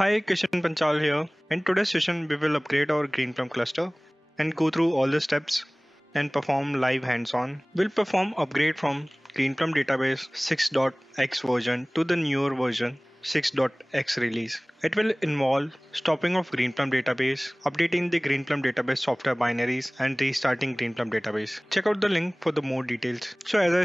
Hi, Kishan Panchal here. In today's session, we will upgrade our Greenplum cluster and go through all the steps and perform live hands-on. We'll perform upgrade from Greenplum database 6.x version to the newer version 6.x release. It will involve stopping of Greenplum database, updating the Greenplum database software binaries, and restarting Greenplum database. Check out the link for the more details. So as I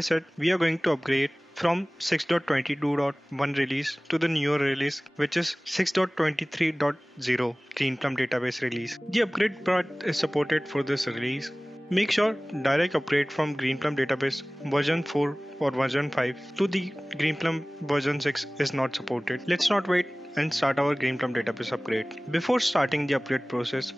said, we are going to upgrade from 6.22.1 release to the newer release which is 6.23.0 Greenplum database release. The upgrade path is supported for this release. Make sure direct upgrade from Greenplum database version 4 or version 5 to the Greenplum version 6 is not supported. Let's not wait and start our Greenplum database upgrade. Before starting the upgrade process,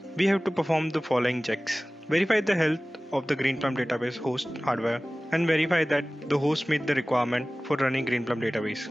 we have to perform the following checks. Verify the health of the Greenplum database host hardware and verify that the host meet the requirement for running Greenplum database.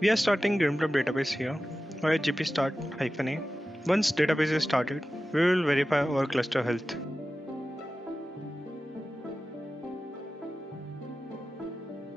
We are starting Greenplum database here via gp start -a. Once database is started, we will verify our cluster health.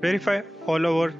Verify all our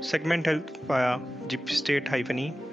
segment health via gpstate-e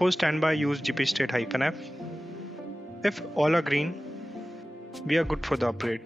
for standby use gpstate-f. If all are green, we are good for the upgrade.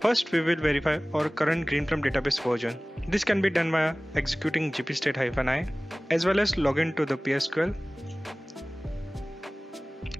First, we will verify our current Greenplum database version. This can be done via executing gpstate-i as well as log in to the PSQL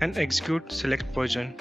and execute select version.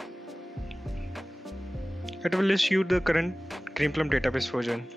It will list you the current Greenplum database version.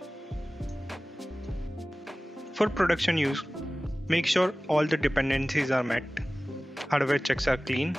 For production use, make sure all the dependencies are met, hardware checks are clean,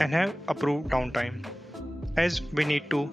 and have approved downtime, as we need to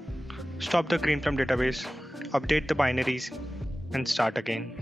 stop the Greenplum database, update the binaries, and start again.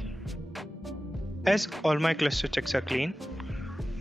As all my cluster checks are clean,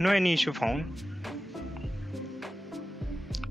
no any issue found,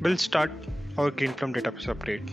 we'll start our Greenplum database upgrade.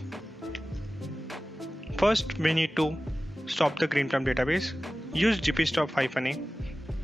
First, we need to stop the Greenplum database. Use gpstop-a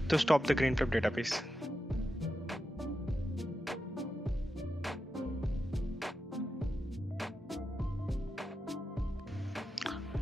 to stop the Greenplum database.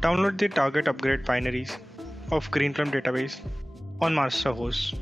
Download the target upgrade binaries of Greenplum database on master host.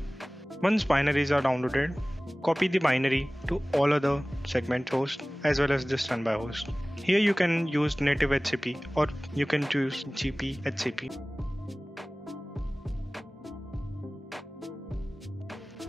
Once binaries are downloaded, copy the binary to all other segment hosts as well as the standby host. Here you can use native SCP or you can choose GP SCP.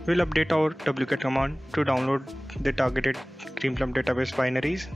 We'll update our wget command to download the targeted Greenplum database binaries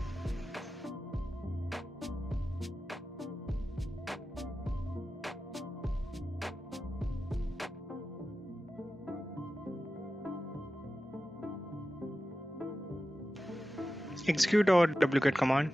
execute our wget command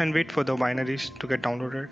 and wait for the binaries to get downloaded.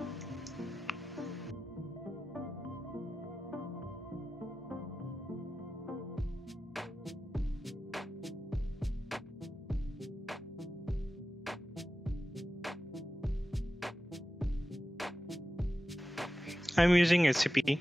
I'm using SCP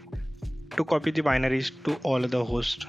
to copy the binaries to all other hosts.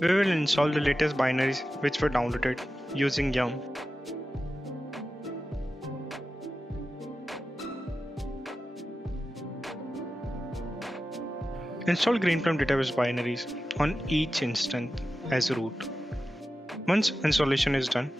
We will install the latest binaries which were downloaded using yum. Install Greenplum database binaries on each instance as root. Once installation is done,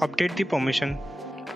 update the permission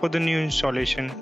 for the new installation.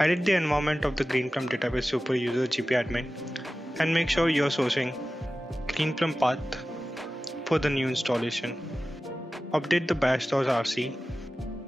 Edit the environment of the Greenplum database super user gpadmin and make sure you're sourcing clean Greenplum path for the new installation. Update the bash.rc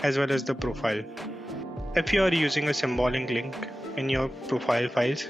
as well as the profile. If you are using a symbolic link, in your profile files,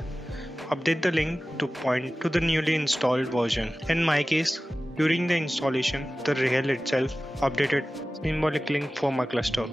update the link to point to the newly installed version. In my case, during the installation, the RHEL itself updated symbolic link for my cluster.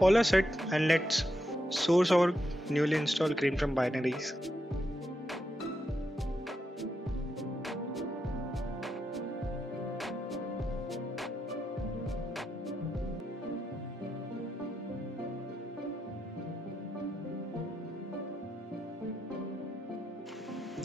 All are set and let's source our newly installed Greenplum binaries.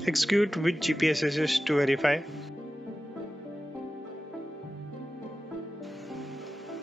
Execute with GPSS to verify.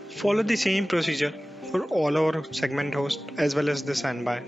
Follow the same procedure for all our segment hosts as well as the standby.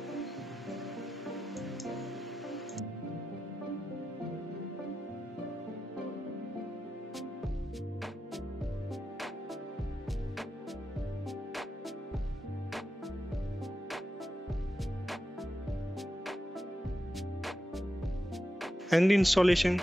and the installation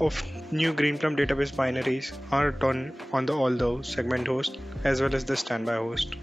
of new Greenplum database binaries are done on the all the segment host as well as the standby host.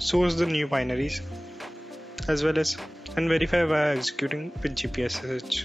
Source the new binaries as well as and verify via executing with GPSS.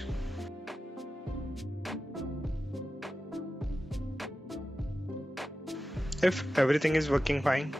If everything is working fine,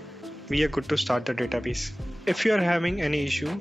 we are good to start the database. If you are having any issue,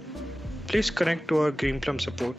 please connect to our Greenplum support.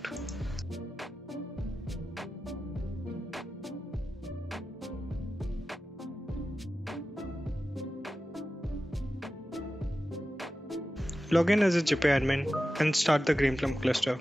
Log in as a JP admin and start the Greenplum cluster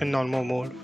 in normal mode.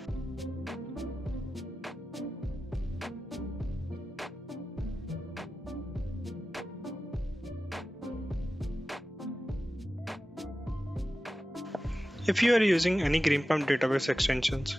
If you are using any Greenplum database extensions,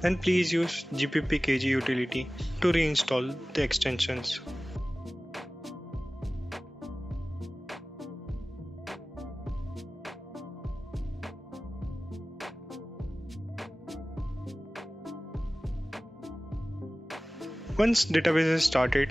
then please use gppkg utility to reinstall the extensions. Once database is started,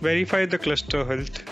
verify the cluster health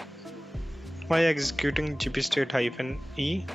by executing gpstate-e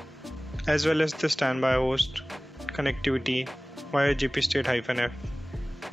as well as the standby host connectivity via gpstate-f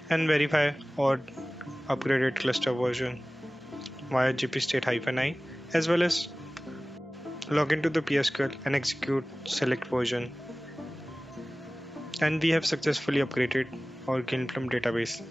and verify or upgraded cluster version via gpstate-i as well as log into the PSQL and execute select version and we have successfully upgraded our Greenplum database.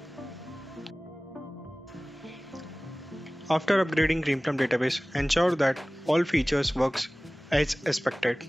After upgrading Greenplum database, ensure that all features works as expected.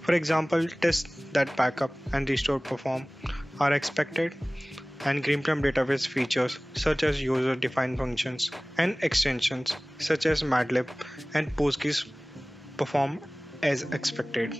For example, tests that backup and restore perform are expected and Greenplum database features such as user-defined functions and extensions such as MADlib and PostGIS perform as expected.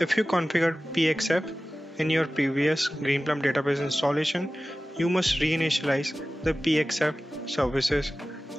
If you configured PXF in your previous Greenplum database installation, you must reinitialize the PXF services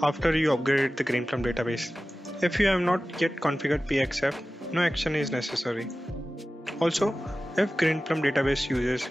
after you upgrade the Greenplum database. If you have not yet configured PXF, no action is necessary. Also, if Greenplum database uses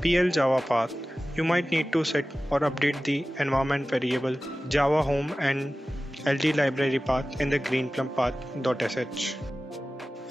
PL Java path, you might need to set or update the environment variable Java home and LD library path in the Greenplum path.sh.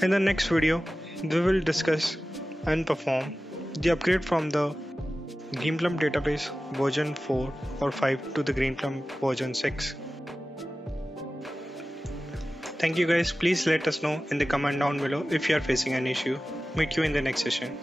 In the next video, we will discuss and perform the upgrade from the Greenplum database version 4 or 5 to the Greenplum version 6. Thank you guys. Please let us know in the comment down below if you are facing an issue. Meet you in the next session.